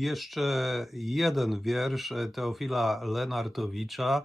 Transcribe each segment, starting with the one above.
Jeszcze jeden wiersz Teofila Lenartowicza.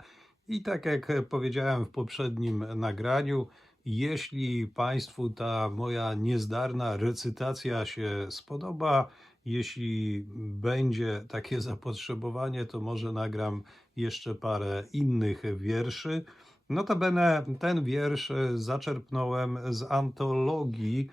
I tak jak powiedziałem w poprzednim nagraniu, jeśli Państwu ta moja niezdarna recytacja się spodoba, jeśli będzie takie zapotrzebowanie, to może nagram jeszcze parę innych wierszy. Notabene ten wiersz zaczerpnąłem z antologii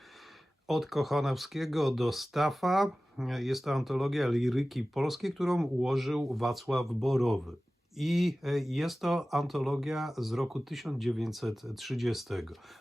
od Kochanowskiego do Stafa. Jest to antologia liryki polskiej, którą ułożył Wacław Borowy. I jest to antologia z roku 1930.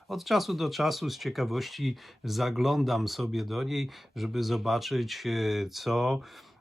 Od czasu do czasu z ciekawości zaglądam sobie do niej, żeby zobaczyć, e, co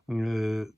e,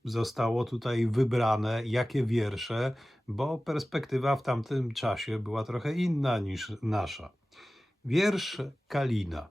zostało tutaj wybrane, jakie wiersze, bo perspektywa w tamtym czasie była trochę inna niż nasza. Wiersz Kalina.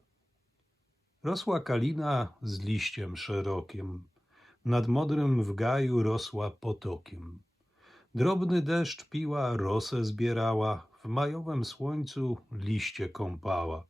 Rosła kalina z liściem szerokim, nad modrym w gaju rosła potokiem. Drobny deszcz piła, rosę zbierała, w majowym słońcu liście kąpała.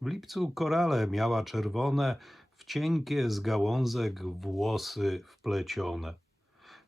W lipcu korale miała czerwone, w cienkie z gałązek włosy wplecione.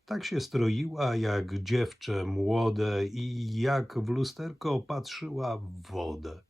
Tak się stroiła jak dziewczę młode i jak w lusterko patrzyła w wodę.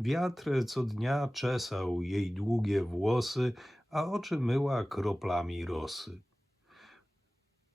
Wiatr co dnia czesał jej długie włosy, a oczy myła kroplami rosy.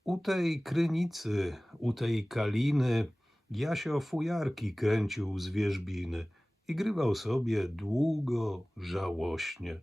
U tej krynicy, u tej kaliny, Jasio fujarki kręcił z wierzbiny i grywał sobie długo, żałośnie.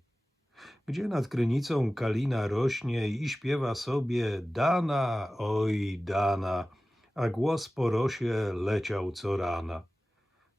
Gdzie nad krynicą kalina rośnie i śpiewa sobie Dana, oj Dana, a głos po rosie leciał co rana.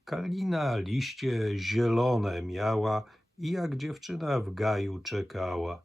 Kalina liście zielone miała i jak dziewczyna w gaju czekała.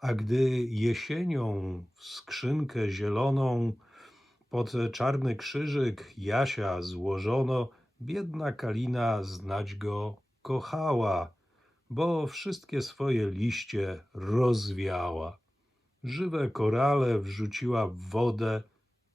A gdy jesienią w skrzynkę zieloną pod czarny krzyżyk Jasia złożono, biedna Kalina znać go kochała, bo wszystkie swoje liście rozwiała. Żywe korale wrzuciła w wodę,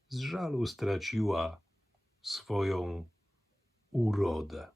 z żalu straciła swoją uroda.